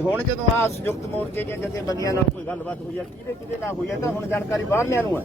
ਹੁਣ ਜਦੋਂ ਆ ਸੰਯੁਕਤ ਮੋਰਚੇ ਦੀਆਂ ਜਥੇਬੰਦੀਆਂ ਨਾਲ ਕੋਈ ਗੱਲਬਾਤ ਹੋਈ ਹੈ ਕਿਹਦੇ ਕਿਹਦੇ ਨਾਲ ਹੋਈ ਹੈ ਤਾਂ ਹੁਣ ਜਾਣਕਾਰੀ ਬਾਹਰਲਿਆਂ ਨੂੰ ਹੈ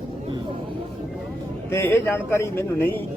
ਤੇ ਇਹ ਜਾਣਕਾਰੀ ਮੈਨੂੰ ਨਹੀਂ।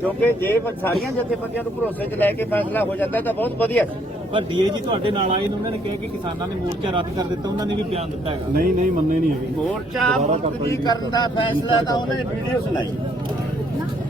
ਕਿਉਂਕਿ ਜੇ ਸਾਰੀਆਂ ਜਥੇਬੰਦੀਆਂ ਨੂੰ ਭਰੋਸੇ 'ਚ ਲੈ ਕੇ ਫੈਸਲਾ ਹੋ ਜਾਂਦਾ ਤਾਂ ਬਹੁਤ ਵਧੀਆ। ਸੀ ਪਰ ਡੀਏਜੀ ਤੁਹਾਡੇ ਨਾਲ ਆਏ ਨੇ ਉਹਨਾਂ ਨੇ ਕਿਹਾ ਕਿ ਕਿਸਾਨਾਂ ਨੇ ਮੋਰਚਾ ਰੱਦ ਕਰ ਦਿੱਤਾ ਉਹਨਾਂ ਨੇ ਵੀ ਬਿਆਨ ਦਿੱਤਾ ਹੈਗਾ। ਨਹੀਂ ਨਹੀਂ ਮੰਨੇ ਨਹੀਂ ਹੈਗੇ। ਮੋਰਚਾ ਮੁਲਤਵੀ ਕਰਨ ਦਾ ਫੈਸਲਾ ਤਾਂ ਉਹਨਾਂ ਨੇ ਵੀਡੀਓ ਸੁਣਾਈ।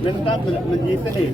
ਮੈਨੂੰ ਤਾਂ ਮਨ- ਮਨਜੀਤ ਨੇ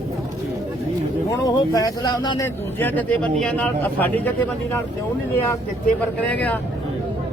ਹੁਣ ਉਹ ਫੈਸਲਾ ਉਹਨਾਂ ਨੇ ਦੂਜੀਆਂ ਜਥੇਬੰਦੀਆਂ ਨਾਲ ਸਾਡੀ ਜਥੇਬੰਦੀ ਨਾਲ ਕਿਉਂ ਨਹੀਂ ਲਿਆ? ਕਿੱਥੇ ਪਰ ਕਰਿਆ ਗਿਆ?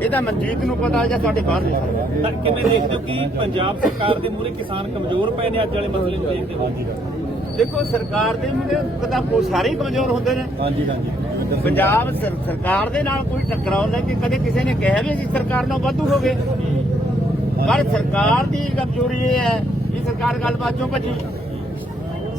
ਇਹ ਤਾਂ ਮਨਜੀਤ ਨੂੰ ਪਤਾ ਜਾਂ ਤੁਹਾਡੇ ਬਾਹਰ ਨੇ ਤਾਂ ਕਿਵੇਂ ਦੇਖਦੇ ਹੋ ਕਿ ਪੰਜਾਬ ਸਰਕਾਰ ਦੇ ਮੂਹਰੇ ਕਿਸਾਨ ਕਮਜ਼ੋਰ ਪਏ ਨੇ ਅੱਜ ਵਾਲੇ ਮਸਲੇ ਨੂੰ ਦੇਖਦੇ ਹੋ ਦੇਖੋ ਸਰਕਾਰ ਦੇ ਮੁਰੇ ਤਾਂ ਕੋਈ ਸਾਰੇ ਹੀ ਕਮਜ਼ੋਰ ਹੁੰਦੇ ਨੇ। ਹਾਂਜੀ ਹਾਂਜੀ। ਪੰਜਾਬ ਸਰ- ਸਰਕਾਰ ਦੇ ਨਾਲ ਕੋਈ ਟਕਰਾਅ ਨਹੀਂ ਕਿ ਕਦੇ ਕਿਸੇ ਨੇ ਕਿਹਾ ਵੀ ਅਸੀਂ ਸਰਕਾਰ ਨਾਲ ਵਾਧੂ ਹੋ ਗਏ। ਪਰ ਸਰਕਾਰ ਦੀ ਕਮਜ਼ੋਰੀ ਇਹ ਹੈ ਕਿ ਸਰਕਾਰ ਗੱਲਬਾਤ ਚੋਂ ਭੱਜੀ?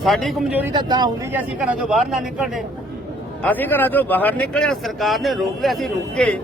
ਸਾਡੀ ਕਮਜ਼ੋਰੀ ਤਾਂ ਤਾਂ ਹੁੰਦੀ ਜੇ ਅਸੀਂ ਘਰਾਂ ਤੋਂ ਬਾਹਰ ਨਾ ਨਿਕਲਦੇ। ਅਸੀਂ ਘਰਾਂ ਤੋਂ ਬਾਹਰ ਨਿਕਲਿਆ, ਸਰਕਾਰ ਨੇ ਰੋਕ ਲਿਆ, ਅਸੀਂ ਰੁਕ ਗਏ।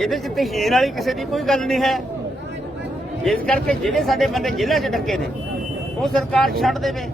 ਇਹਦੇ 'ਚ ਤਹੀਨ ਵਾਲੀ ਕਿਸੇ ਦੀ ਕੋਈ ਗੱਲ ਨਹੀਂ ਹੈ। ਇਸ ਕਰਕੇ ਜਿਹੜੇ ਸਾਡੇ ਬੰਦੇ ਜ਼ਿਲ੍ਹੇ 'ਚ ਡੱਕੇ ਨੇ, ਉਹ ਸਰਕਾਰ ਛੱਡ ਦੇਵੇ।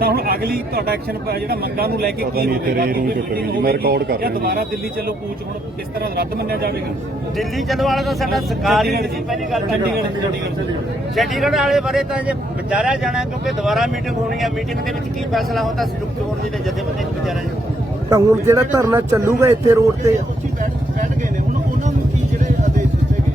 ਤਾਂ ਹੁਣ ਅਗਲੀ ਤੁਹਾਡਾ ਐਕਸ਼ਨ ਜਿਹੜਾ ਮੰਗਾਂ ਨੂੰ ਲੈ ਕੇ ਪਤਾ ਕੀ ਨਹੀਂ ਰੂਮ ਚ ਪਈ, ਮੈਂ ਰਿਕਾਰਡ ਕਰ ਜਾਂ ਰਿਹਾ ਦੁਬਾਰਾ ਦਿੱਲੀ ਚਲੋ ਕੂਚ ਹੁਣ ਕਿਸ ਤਰ੍ਹਾਂ ਰੱਦ ਮੰਨਿਆ ਜਾਵੇਗਾ? ਦਿੱਲੀ ਚੱਲਣ ਵਾਲਾ ਤਾਂ ਸਾਡਾ ਸਰਕਾਰੀ ਨਹੀਂ ਸੀ ਪਹਿਲੀ ਗੱਲ ਤਾਂ ਚੰਡੀਗੜ੍ਹ ਚੰਡੀਗੜ੍ਹ। ਵਾਲੇ ਬਾਰੇ ਤਾਂ ਜੇ ਵਿਚਾਰਿਆ ਜਾਣਾ ਕਿਉਂਕਿ ਦੁਬਾਰਾ ਮੀਟਿੰਗ ਹੋਣੀ ਹੈ ਮੀਟਿੰਗ ਦੇ ਵਿੱਚ ਕੀ ਫੈਸਲਾ ਹੁੰਦਾ ਸੰਯੁਕਤ ਮੋਰਚੇ ਦੇ ਜਥੇਬੰਦੀ ਨੂੰ ਵਿਚਾਰਿਆ ਜਾਊਗਾ ਤਾਂ ਹੁਣ ਜਿਹੜਾ ਧਰਨਾ ਚੱਲੂਗਾ ਇੱਥੇ ਰੋਡ ਤੇ? ਉੱਚੀ ਬੈਠ ਬੈਠ ਗਏ ਨੇ ਹੁਣ ਉਹਨਾਂ ਨੂੰ ਕੀ ਜਿਹੜੇ ਆਦੇਸ਼ ਦਿੱਤੇ ਗਏ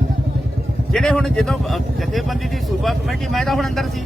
ਨੇ? ਜਿਹੜੇ ਹੁਣ ਜਦੋਂ ਅ, ਜਥੇਬੰਦੀ ਦੀ ਸੂਬਾ ਕਮੇਟੀ ਮੈਂ ਤਾਂ ਹੁਣ ਅੰਦਰ ਸੀ।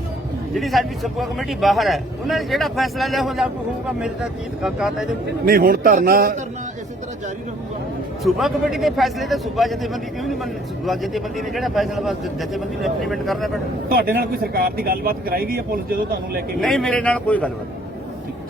ਜਿਹੜੀ ਸਾਡੀ ਸੂਬਾ ਕਮੇਟੀ ਬਾਹਰ ਹੈ ਉਹਨਾਂ ਨੇ ਜਿਹੜਾ ਫੈਸਲਾ ਲਿਆ ਹੋ ਲਾਗੂ ਹੋਊਗਾ ਮੇਰੇ ਤਾਂ ਕੀ ਕਾਕਾ ਤਾਂ ਇਹਦੇ ਨਹੀਂ ਹੁਣ ਧਰਨਾ ਧਰਨਾ ਇਸੇ ਤਰ੍ਹਾਂ ਜਾਰੀ ਰਹੂਗਾ। ਸੂਬਾ ਕਮੇਟੀ ਦੇ ਫੈਸਲੇ ਤੇ ਸੂਬਾ ਜਥੇਬੰਦੀ ਕਿਉਂ ਨਹੀਂ ਮੰਨ ਸੂਬਾ ਜਥੇਬੰਦੀ ਨੇ ਜਿਹੜਾ ਫੈਸਲਾ ਬਸ ਜਥੇਬੰਦੀ ਨੂੰ ਇੰਪਲੀਮੈਂਟ ਕਰਨਾ ਪੈਣਾ। ਤੁਹਾਡੇ ਨਾਲ ਕੋਈ ਸਰਕਾਰ ਦੀ ਗੱਲਬਾਤ ਕਰਾਈ ਗਈ ਹੈ ਪੁਲਿਸ ਜਦੋਂ ਤੁਹਾਨੂੰ ਲੈ ਕੇ ਨਹੀਂ ਮੇਰੇ ਨਾਲ ਕੋਈ ਗੱਲਬਾਤ।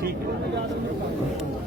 ਠੀਕ ਹੈ